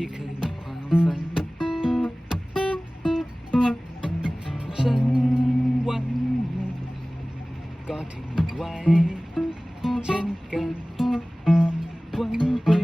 ที่เคยมีความฝัน ฉันหวังก็ถึงไว้ เช่นกันหวัง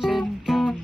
เช่นกัน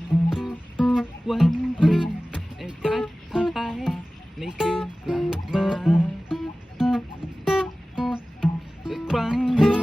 วันพรุ่งอากาศพาไป ไม่คืนกลับมาแต่ครั้งหนึ่ง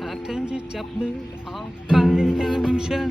หากเธอจะจับมือออกไปจากฉัน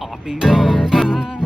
ออกไปมองฟ้า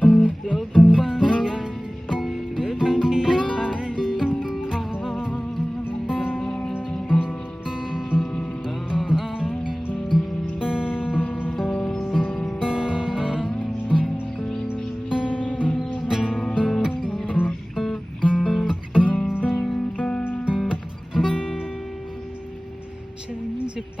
จะไป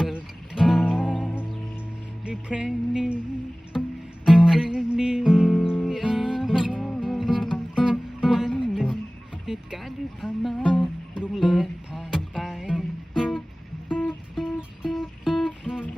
กับเธอด้วยเพลงนี้ด้วยเพลงนี้วันหนึ่งเหตุการณ์ที่ผ่านมาลุงเลยผ่านไป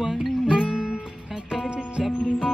วันหนึ่งหากเธอจะจับมือ